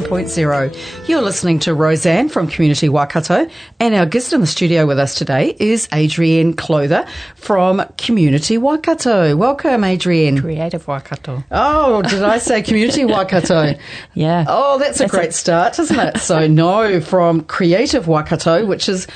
9.0. You're listening to Roseanne from Community Waikato, and our guest in the studio with us today is Adrienne Clothier from Community Waikato. Welcome, Adrienne. Creative Waikato. Oh, did I say Community Waikato? yeah. Oh, that's a that's great a- start, isn't it? So, no, from Creative Waikato, which is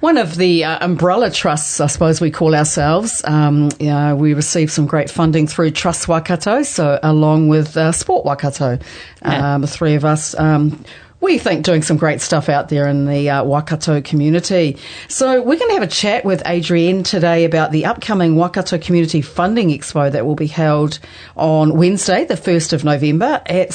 one of the uh, umbrella trusts, I suppose we call ourselves. Um, we received some great funding through Trust Waikato, so along with uh, Sport Waikato, Yeah. um, the three of us. Um, we think doing some great stuff out there in the uh, Waikato community. So we're going to have a chat with Adrienne today about the upcoming Waikato Community Funding Expo that will be held on Wednesday, the 1st of November at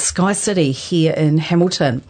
Sky City here in Hamilton.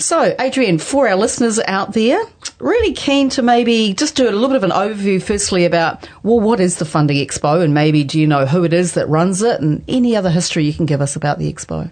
So, Adrienne, for our listeners out there, really keen to maybe just do a little bit of an overview firstly about, well, what is the Funding Expo and maybe do you know who it is that runs it and any other history you can give us about the Expo?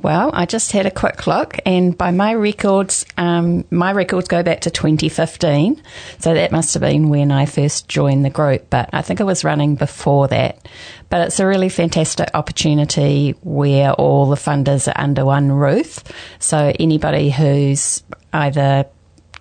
Well, I just had a quick look, and by my records, um, my records go back to 2015. So that must have been when I first joined the group, but I think it was running before that. But it's a really fantastic opportunity where all the funders are under one roof. So anybody who's either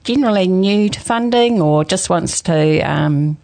generally new to funding or just wants to um,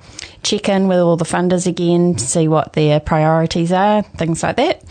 check in with all the funders again see what their priorities are, things like that.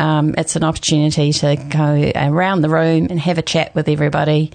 Um, it's an opportunity to go around the room and have a chat with everybody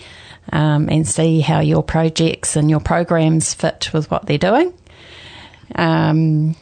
um, and see how your projects and your programs fit with what they're doing. Um,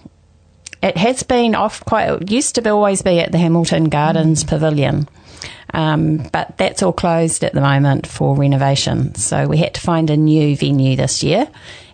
it has been off quite. It used to be, always be at the Hamilton Gardens Pavilion, um, but that's all closed at the moment for renovation. So we had to find a new venue this year.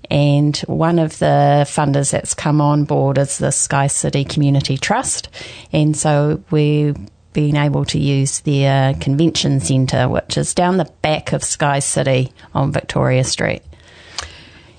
And one of the funders that's come on board is the Sky City Community Trust. And so we've been able to use their convention centre, which is down the back of Sky City on Victoria Street.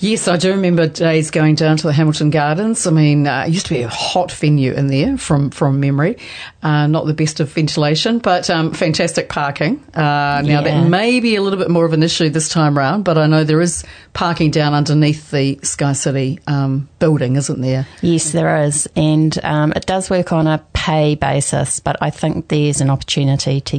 Yes, I do remember days going down to the Hamilton Gardens. I mean, uh, it used to be a hot venue in there from, from memory. Uh, not the best of ventilation, but um, fantastic parking. Uh, Now, Yeah. that may be a little bit more of an issue this time round, but I know there is parking down underneath the Sky City um, building, isn't there? Yes, there is, and um, it does work on a pay basis. But I think there's an opportunity to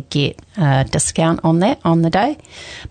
get a discount on that on the day.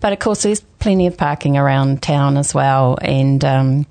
But of course, there's plenty of parking around town as well, and um,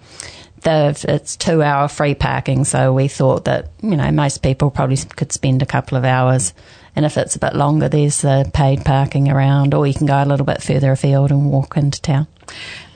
the it's two hour free parking. So we thought that you know most people probably could spend a couple of hours. And if it's a bit longer, there's the paid parking around, or you can go a little bit further afield and walk into town.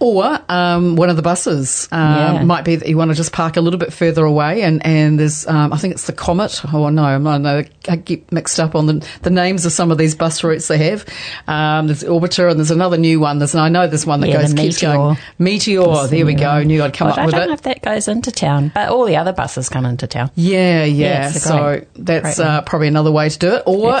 Or um, one of the buses um, Yeah. might be that you want to just park a little bit further away, and and there's um, I think it's the Comet. Oh no, I'm not, no, I get mixed up on the the names of some of these bus routes they have. Um, there's Orbiter, and there's another new one. There's and I know there's one that Yeah, goes keeps Meteor. going. Meteor. That's there we go. one. Knew I'd come Well, up with it. I don't know if that goes into town, but all the other buses come into town. Yeah, yeah. Yeah, so great- that's great uh, probably another way to do it. Or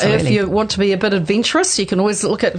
if you want to be a bit adventurous, you can always look at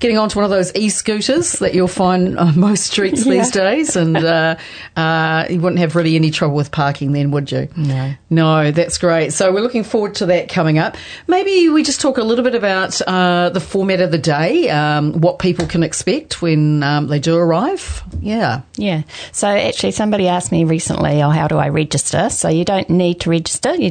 getting onto one of those e-scooters that you'll find on most streets these days, and uh, uh, you wouldn't have really any trouble with parking then, would you? No. No, that's great. So we're looking forward to that coming up. Maybe we just talk a little bit about uh, the format of the day, um, what people can expect when um, they do arrive. Yeah. Yeah. So actually, somebody asked me recently, oh, how do I register? So you don't need to register, you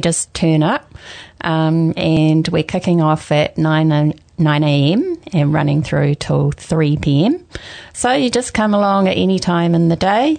just turn up. Um, and we're kicking off at 9, a- 9 a.m. and running through till 3 p.m. So you just come along at any time in the day.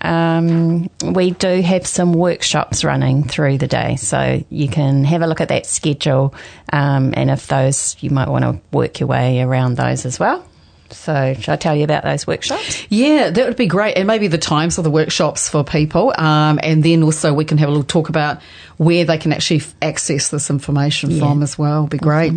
Um, we do have some workshops running through the day, so you can have a look at that schedule. Um, and if those, you might want to work your way around those as well. So, should I tell you about those workshops? Yeah, that would be great. And maybe the times of the workshops for people. Um, and then also we can have a little talk about where they can actually f- access this information Yeah. from as well. Be great.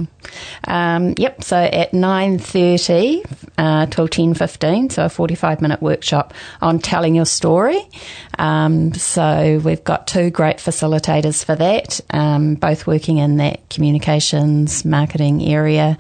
Um, yep. So at nine thirty uh, till ten fifteen, so a forty-five minute workshop on telling your story. Um, so we've got two great facilitators for that, um, both working in that communications marketing area.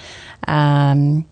Um,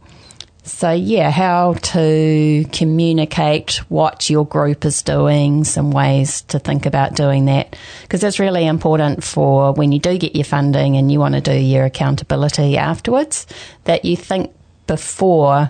so yeah, how to communicate what your group is doing, some ways to think about doing that, because it's really important for when you do get your funding and you want to do your accountability afterwards, that you think before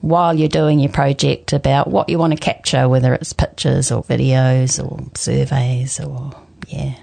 while you're doing your project about what you want to capture, whether it's pictures or videos or surveys or yeah,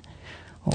or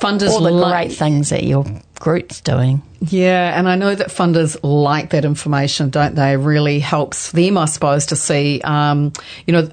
Funders all the great things that your group's doing. Yeah, and I know that funders like that information, don't they? It really helps them, I suppose, to see, um, you know,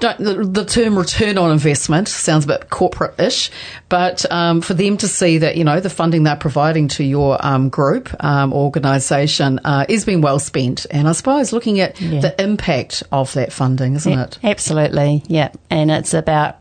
don't, the, the term return on investment sounds a bit corporate ish, but um, for them to see that, you know, the funding they're providing to your um, group, um, organisation, uh, is being well spent. And I suppose looking at Yeah. the impact of that funding, isn't Yeah, it? Absolutely, yeah. And it's about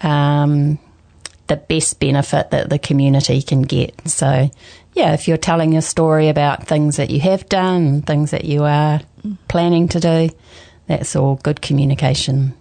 um, the best benefit that the community can get. So, yeah, if you're telling a story about things that you have done, things that you are planning to do, that's all good communication.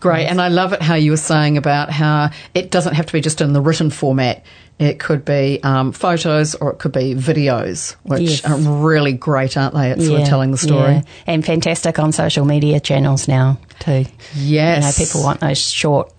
Great. And I love it how you were saying about how it doesn't have to be just in the written format. It could be um, photos or it could be videos, which Yes. are really great, aren't they? At sort of telling the story. yeah. And fantastic on social media channels now, too. Yes. You know, people want those short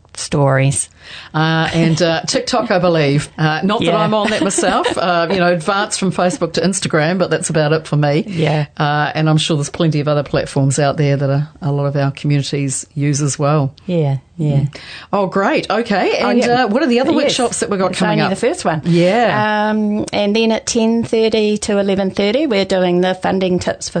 stories. Uh, and uh, TikTok, I believe. Uh, not that I'm on that myself. Uh, you know, advanced from Facebook to Instagram, but that's about it for me. Yeah. Uh, and I'm sure there's plenty of other platforms out there that are, a lot of our communities use as well. Yeah, yeah. Oh, great. Okay. Oh, And yeah. uh, what are the other Yes. workshops that we've got It's coming up? the first one. Yeah. Um, and then at 10.30 to 11.30, we're doing the funding tips for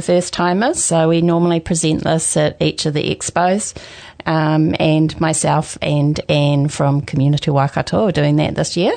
first timers. So we normally present this at each of the expos. Um, and myself and Anne from Community Waikato are doing that this year.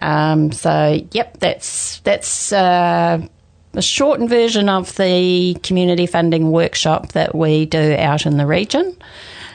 Um, so, yep, that's, that's, uh, a shortened version of the community funding workshop that we do out in the region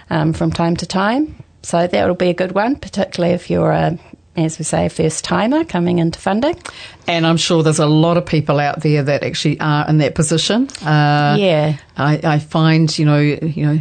um, from time to time. So that will be a good one, particularly if you're a, as we say, a first timer coming into funding. And I'm sure there's a lot of people out there that actually are in that position. Uh, Yeah. I, I find, you know, you know,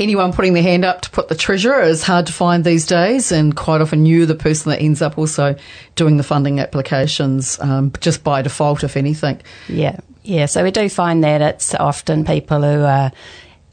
anyone putting their hand up to put the treasurer is hard to find these days, and quite often you're the person that ends up also doing the funding applications um, just by default, if anything. Yeah, yeah. So we do find that it's often people who are,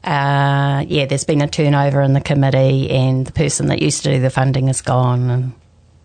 uh, yeah, there's been a turnover in the committee, and the person that used to do the funding is gone, and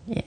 yeah,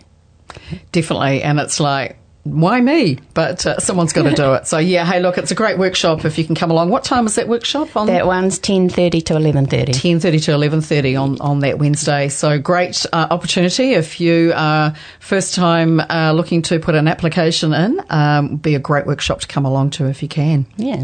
Definitely, and it's like. Why me? But uh, someone's got to do it. So yeah, hey, look, it's a great workshop if you can come along. What time is that workshop on? that one's ten thirty to eleven thirty. ten thirty to eleven thirty on on that Wednesday. So great uh, opportunity if you are first time uh, looking to put an application in. Um, be a great workshop to come along to if you can. Yeah.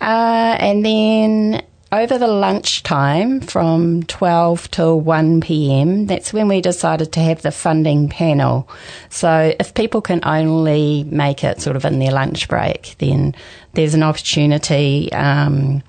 Uh, and then over the lunchtime from 12 till 1 pm, that's when we decided to have the funding panel. So if people can only make it sort of in their lunch break, then there's an opportunity um,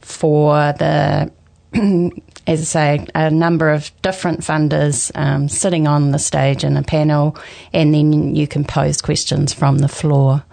for the as I say, a number of different funders um, sitting on the stage in a panel, and then you can pose questions from the floor.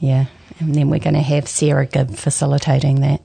Yeah, and then we're going to have Sarah Gibb facilitating that.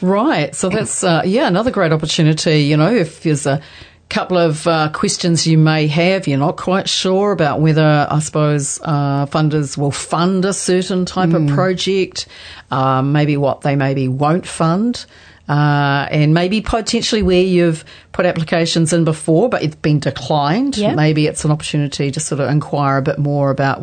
Right. So that's uh, yeah another great opportunity. You know, if there's a couple of uh, questions you may have, you're not quite sure about whether I suppose uh, funders will fund a certain type of project, um, maybe what they maybe won't fund. Uh, and maybe potentially where you've put applications in before, but it's been declined. Yeah. Maybe it's an opportunity to sort of inquire a bit more about,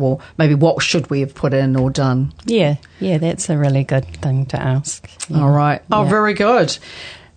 well, maybe what should we have put in or done. Yeah, yeah, that's a really good thing to ask. Yeah. All right. Oh, Yeah. very good.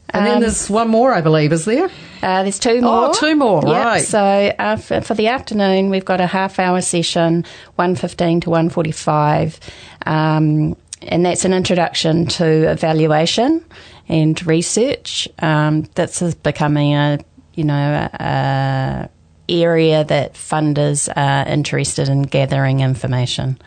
And then Um, there's one more, I believe, is there? Uh, there's two Oh, more. two more, Yep, right. So uh, for, for the afternoon, we've got a half hour session, one fifteen to one forty five, um, and that's an introduction to evaluation and research. Um, this is becoming a you know a, a area that funders are interested in gathering information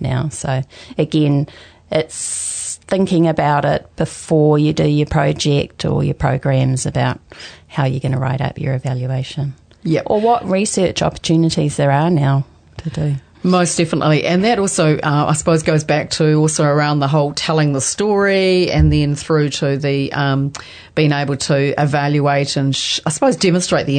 now. So again. it's thinking about it before you do your project or your programs about how you're going to write up your evaluation. Yep. Or what research opportunities there are now to do. Most definitely. And that also, uh, I suppose, goes back to also around the whole telling the story and then through to the um, being able to evaluate and, sh- I suppose, demonstrate the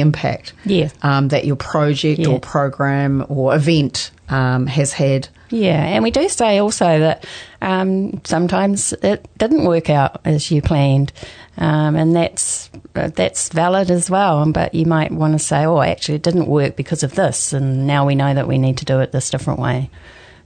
impact Yeah. um, that your project Yeah. or program or event um, has had. Yeah, and we do say also that um, sometimes it didn't work out as you planned, um, and that's uh, that's valid as well. But you might want to say, "Oh, actually, it didn't work because of this," and now we know that we need to do it this different way.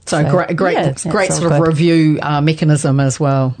So, So, great, great, yeah, great sort of good. review uh, mechanism as well.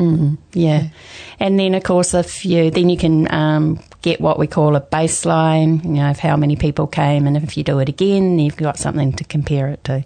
Yeah, and then of course, if you then you can um, get what we call a baseline, you know, of how many people came, and if you do it again, you've got something to compare it to.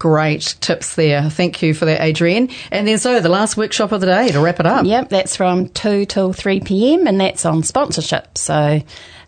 Great tips there. Thank you for that, Adrienne. And then, so the last workshop of the day to wrap it up. Yep, that's from 2 till 3 pm, and that's on sponsorship. So,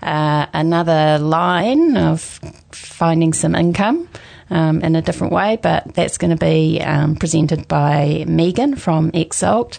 uh, another line of finding some income um, in a different way, but that's going to be um, presented by Megan from Exalt,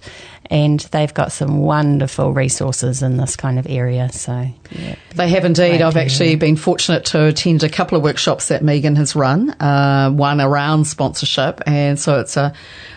and they've got some wonderful resources in this kind of area. So, yeah. They have indeed. I've actually hear. been fortunate to attend a couple of workshops that Megan has run, uh, one around sponsorship, and so it's a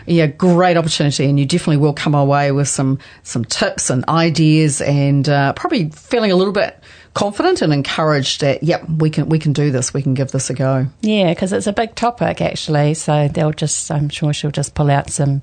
yeah great opportunity, and you definitely will come away with some some tips and ideas, and uh, probably feeling a little bit confident and encouraged that yep we can we can do this, we can give this a go. Yeah, because it's a big topic actually. So they'll just, I'm sure she'll just pull out some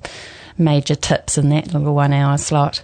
major tips in that little one hour slot.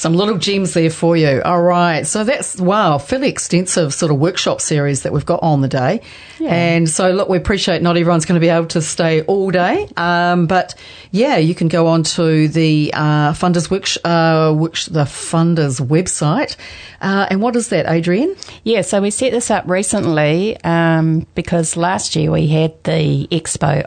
Some little gems there for you. All right. So that's, wow, fairly extensive sort of workshop series that we've got on the day. Yeah. And so, look, we appreciate not everyone's going to be able to stay all day. Um, but yeah, you can go on to the uh, funders work, uh, work, the funders website. Uh, and what is that, Adrienne? Yeah, so we set this up recently um, because last year we had the expo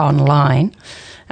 online.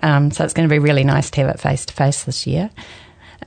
Um, so it's going to be really nice to have it face to face this year.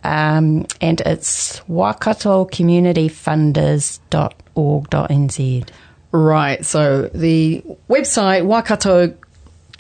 Um, and it's waikatocommunityfunders.org.nz. Right. So the website, Waikato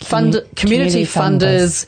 Fund, Commu- Community Community Funders.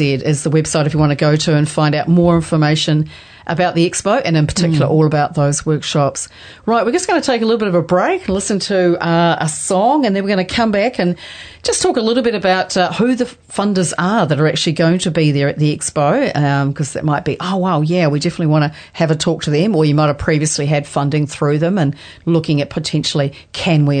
is the website if you want to go to and find out more information about the expo and in particular all about those workshops. Right, we're just going to take a little bit of a break listen to uh, a song and then we're going to come back and just talk a little bit about uh, who the funders are that are actually going to be there at the expo because that might be, oh wow, yeah, we definitely want to have a talk to them or you might have previously had funding through them and looking at potentially can we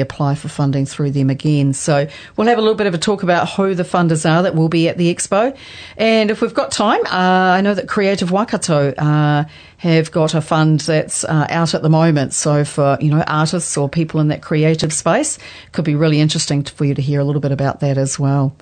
apply for funding through them again. So we'll have a little bit of a talk about who the funders are that will be at the expo. And if we've got time, uh, I know that Creative Waikato uh, have got a fund that's uh, out at the moment. So for, you know, artists or people in that creative space, could be really interesting for you to hear a little bit about that as well.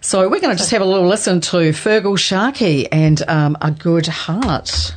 So we're going to just have a little listen to Feargal Sharkey and um, A Good Heart.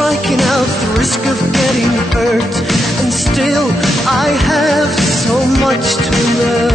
Striking out, the risk of getting hurt. And still, I have so much to learn.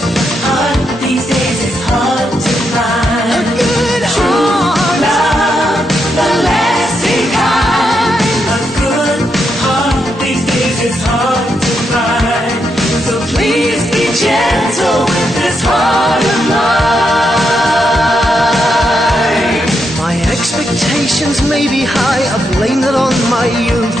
On my youth.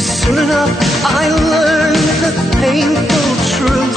Soon enough, I learned the painful truth.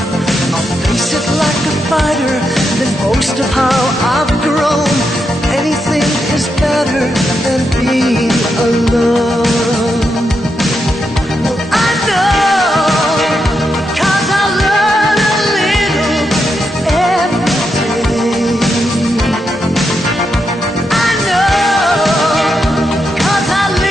I'll face it like a fighter, then boast of how I've grown. Anything is better than being alone.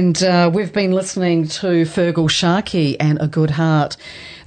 And uh, we've been listening to Feargal Sharkey and A Good Heart.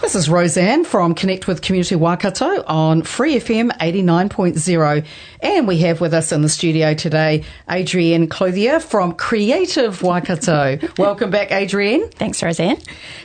This is Roseanne from Connect with Community Waikato on Free FM 89.0. And we have with us in the studio today Adrienne Clothier from Creative Waikato. Welcome back, Adrienne. Thanks, Roseanne.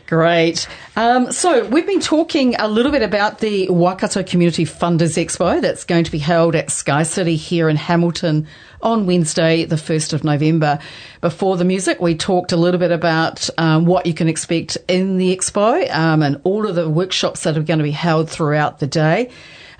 Great. Um, so we've been talking a little bit about the Waikato Community Funders Expo that's going to be held at Sky City here in Hamilton on Wednesday, the 1st of November. Before the music, we talked a little bit about um, what you can expect in the expo um, and all of the workshops that are going to be held throughout the day.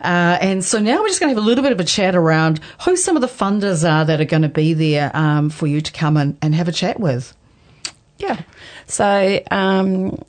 Uh, and so now we're just going to have a little bit of a chat around who some of the funders are that are going to be there um, for you to come and, and have a chat with. Yeah. So, um,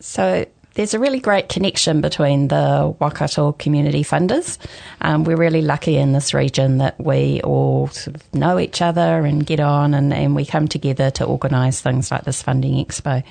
so there's a really great connection between the Waikato community funders. Um, we're really lucky in this region that we all sort of know each other and get on, and, and we come together to organise things like this funding expo.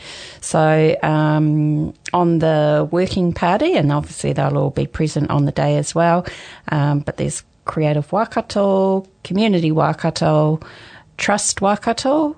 So, um, on the working party, and obviously they'll all be present on the day as well, um, but there's Creative Waikato, Community Waikato, Trust Waikato,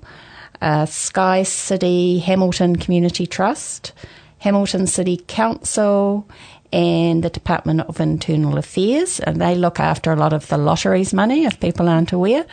uh, Sky City Hamilton Community Trust, Hamilton City Council, and the Department of Internal Affairs. And they look after a lot of the lotteries money, if people aren't aware.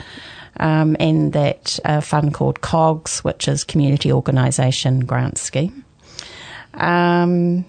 Um, and that uh, fund called COGS, which is Community Organisation Grant Scheme. Um,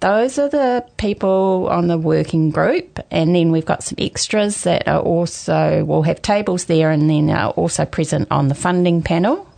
those are the people on the working group, and then we've got some extras that are also will have tables there, and then are also present on the funding panel,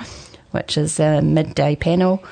which is a midday panel,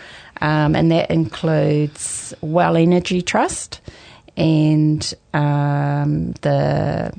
um, and that includes WEL Energy Trust and um, the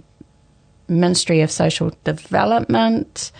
Ministry of Social Development.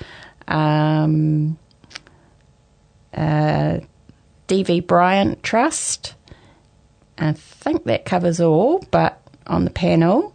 Um, uh, DV Bryant Trust. I think that covers all, but on the panel,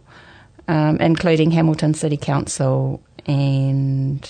um, including Hamilton City Council and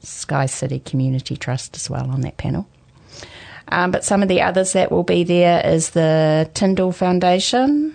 Sky City Community Trust as well on that panel. Um, but some of the others that will be there is the Tindall Foundation,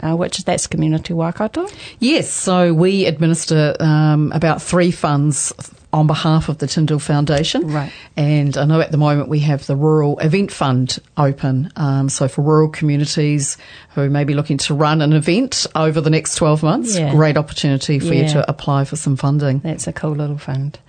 uh, which is that's Community Waikato. Yes, so we administer um, about three funds on behalf of the Tindall Foundation. Right. And I know at the moment we have the Rural Event Fund open. Um, so for rural communities who may be looking to run an event over the next 12 months, Yeah. great opportunity for you to apply for some funding. That's a cool little fund.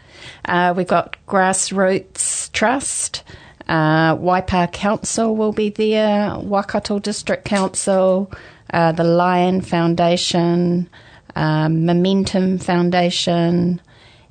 Uh, we've got Grassroots Trust. Uh, Waipa Council will be there. Waikato District Council. Uh, the Lion Foundation. Um, Momentum Foundation.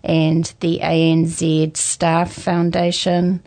And the ANZ Staff Foundation.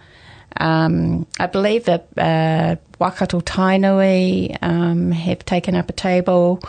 Um, I believe that uh, Waikato Tainui um, have taken up a table.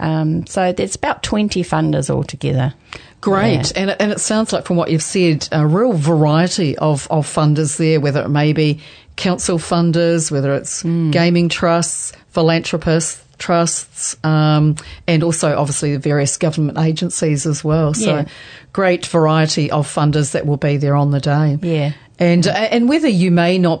Um, so there's about 20 funders altogether. Great. Yeah. And, it- and it sounds like from what you've said, a real variety of, of funders there, whether it may be council funders, whether it's Hmm. gaming trusts, philanthropists, trusts, um, and also obviously the various government agencies as well. So, Yeah. great variety of funders that will be there on the day. Yeah. And and whether you may not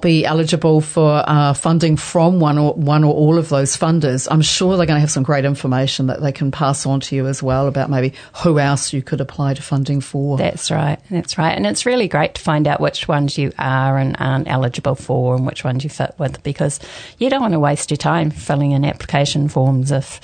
be eligible for uh, funding from one or one or all of those funders, I'm sure they're going to have some great information that they can pass on to you as well about maybe who else you could apply to funding for. That's right. That's right. And it's really great to find out which ones you are and aren't eligible for and which ones you fit with because you don't want to waste your time filling in application forms if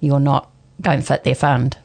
you're not don't fit their fund.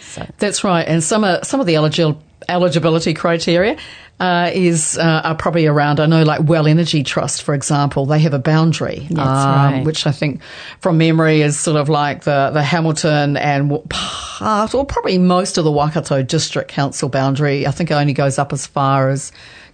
So That's right, and some of some of the eligible eligibility criteria uh, is uh, are probably around. I know, like WEL Energy Trust, for example, they have a boundary, um, right. which I think, from memory, is sort of like the the Hamilton and part, or probably most of the Waikato District Council boundary. I think it only goes up as far as.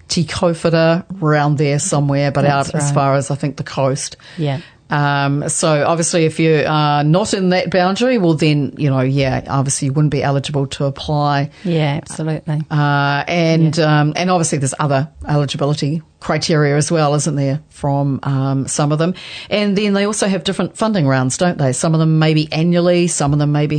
Te Kowhai, around there somewhere, but That's out as far as I think the coast. Yeah. Um, so obviously, if you are not in that boundary, well, then you know, yeah, obviously you wouldn't be eligible to apply. yeah, absolutely. Uh, and um, and obviously there's other eligibility criteria as well, isn't there, from um, some of them? And then they also have different funding rounds, don't they? Some of them maybe annually, some of them maybe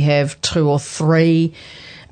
have two or three.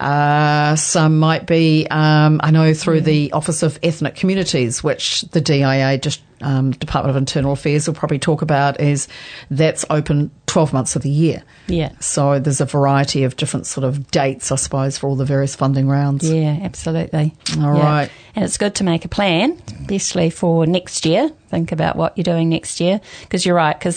Uh, some might be, um, I know, through the Office of Ethnic Communities, which the DIA, just um, Department of Internal Affairs, will probably talk about, is that's open 12 months of the year. Yeah. So there's a variety of different sort of dates, I suppose, for all the various funding rounds. Yeah, absolutely. All yeah. right. And it's good to make a plan, especially for next year. Think about what you're doing next year. Because you're right, because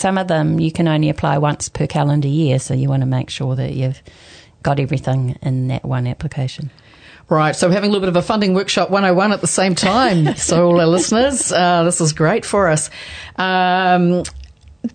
some of them you can only apply once per calendar year. So you want to make sure that you've got everything in that one application. Right, so we're having a little bit of a funding workshop 101 at the same time. so, all our listeners, uh, this is great for us. Um,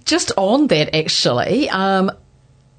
just on that, actually, um,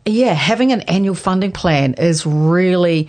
yeah, having an annual funding plan is really,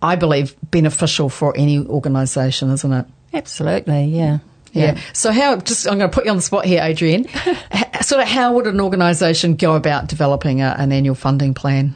I believe, beneficial for any organisation, isn't it? Absolutely, yeah. Yeah. So, how, just, I'm going to put you on the spot here, Adrienne. H- sort of, how would an organisation go about developing a, an annual funding plan?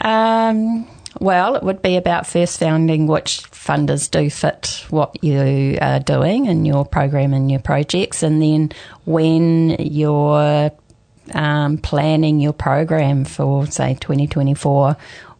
Um, well, it would be about first finding which funders do fit what you are doing in your program and your projects, and then when you're um, planning your program for, say, 2024,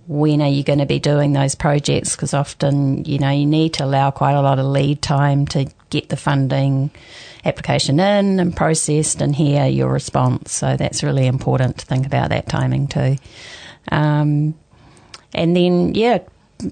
when are you going to be doing those projects? Because often, you know, you need to allow quite a lot of lead time to get the funding application in and processed and hear your response. So that's really important to think about that timing too. Um, and then, yeah,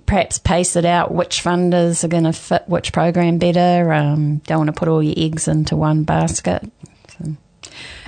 perhaps pace it out which funders are going to fit which program better. Um, don't want to put all your eggs into one basket.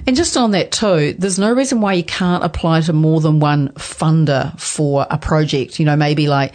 And just on that too, there's no reason why you can't apply to more than one funder for a project. You know, maybe like,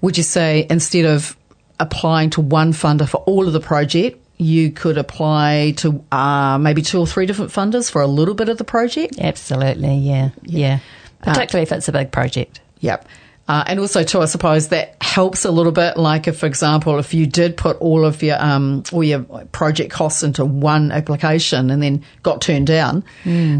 would you say instead of applying to one funder for all of the project, you could apply to uh, maybe two or three different funders for a little bit of the project? Absolutely, yeah, yeah. Particularly if it's a big project. Yep. Uh, and also, too, I suppose that helps a little bit. Like, if, for example, if you did put all of your um, all your project costs into one application and then got turned down,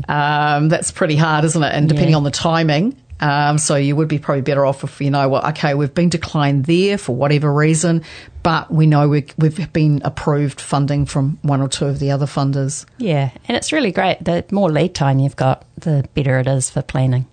um, that's pretty hard, isn't it? And depending Yeah. on the timing, um, so you would be probably better off if you know, well, okay, we've been declined there for whatever reason, but we know we, we've been approved funding from one or two of the other funders. Yeah, and it's really great. The more lead time you've got, the better it is for planning.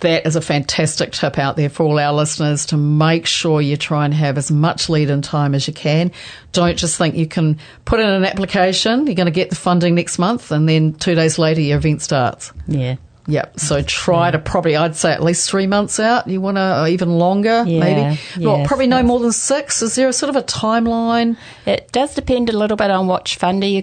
that is a fantastic tip out there for all our listeners to make sure you try and have as much lead in time as you can. Don't just think you can put in an application, you're going to get the funding next month, and then two days later your event starts. Yeah. Yep. So try to probably, I'd say at least three months out. You want to, even longer, Yeah, maybe. Well, yes, probably no more than six. Is there a sort of a timeline? It does depend a little bit on which funder you're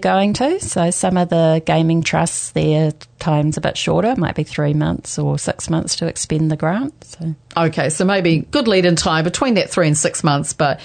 going to. So some of the gaming trusts, their time's a bit shorter, might be three months or six months to expend the grant. So Okay, so maybe good lead in time between that three and six months. But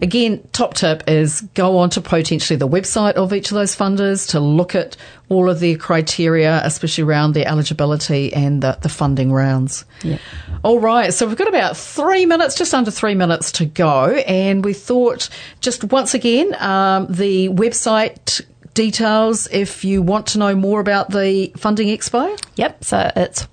again, top tip is go on to potentially the website of each of those funders to look at all of their criteria, especially around their eligibility and the, the funding rounds. Yeah. All right, so we've got about three minutes, just under three minutes to go. And we thought just once again, um, the website details if you want to know more about the Funding Expo. Yep, so it's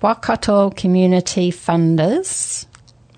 Waikato Community Funders,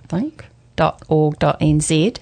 I think, dot org dot nz.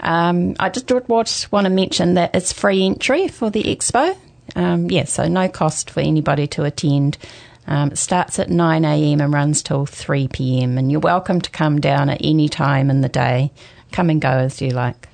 Um, I just would want to mention that it's free entry for the expo. Um, yeah, so no cost for anybody to attend. Um, it starts at 9 a.m. and runs till 3 p.m. And you're welcome to come down at any time in the day. Come and go as you like.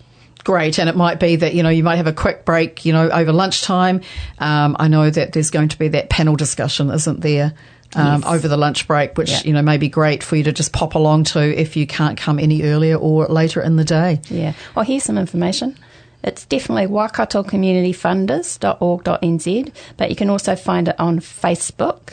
Great, and it might be that you know you might have a quick break, you know, over lunchtime. Um, I know that there's going to be that panel discussion, isn't there, um, Yes. over the lunch break, which Yeah. you know may be great for you to just pop along to if you can't come any earlier or later in the day. Yeah. Well, here's some information. It's definitely waikatocommunityfunders.org.nz, but you can also find it on Facebook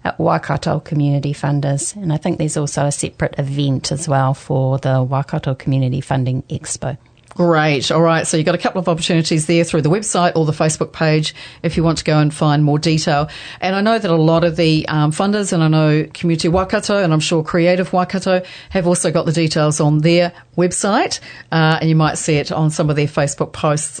at Waikato Community Funders. And I think there's also a separate event as well for the Waikato Community Funding Expo. Great. All right. So you've got a couple of opportunities there through the website or the Facebook page if you want to go and find more detail. And I know that a lot of the um, funders, and I know Community Waikato, and I'm sure Creative Waikato, have also got the details on their website. Uh, and you might see it on some of their Facebook posts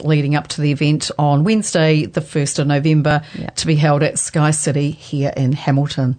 leading up to the event on Wednesday, the 1st of November, Yeah. to be held at Sky City here in Hamilton.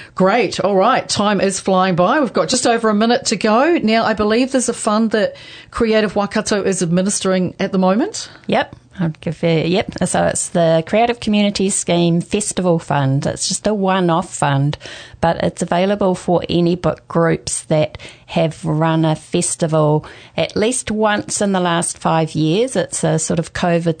Great. All right. Time is flying by. We've got just over a minute to go. Now, I believe there's a fund that Creative Waikato is administering at the moment. Yep. I'd give you, yep. So it's the Creative Communities Scheme Festival Fund. It's just a one off fund, but it's available for any book groups that have run a festival at least once in the last five years. It's a sort of COVID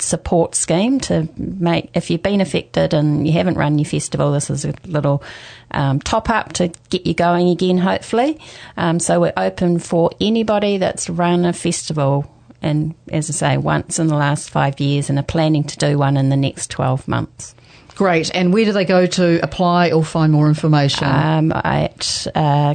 support scheme to make, if you've been affected and you haven't run your festival, this is a little um, top up to get you going again, hopefully. Um, so we're open for anybody that's run a festival and as I say, once in the last five years, and are planning to do one in the next 12 months. Great. And where do they go to apply or find more information? Um, at uh,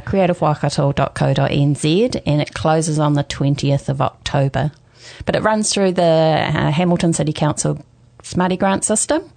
creativewaikato.co.nz, and it closes on the 20th of October. But it runs through the uh, Hamilton City Council Smarty Grant system,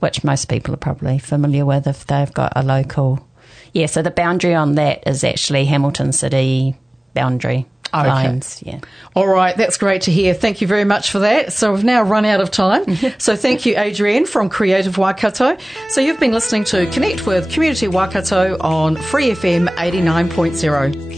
which most people are probably familiar with if they've got a local. Yeah, so the boundary on that is actually Hamilton City boundary Okay. lines. Yeah. All right, that's great to hear. Thank you very much for that. So we've now run out of time. so thank you, Adrienne from Creative Waikato. So you've been listening to Connect with Community Waikato on Free FM 89.0.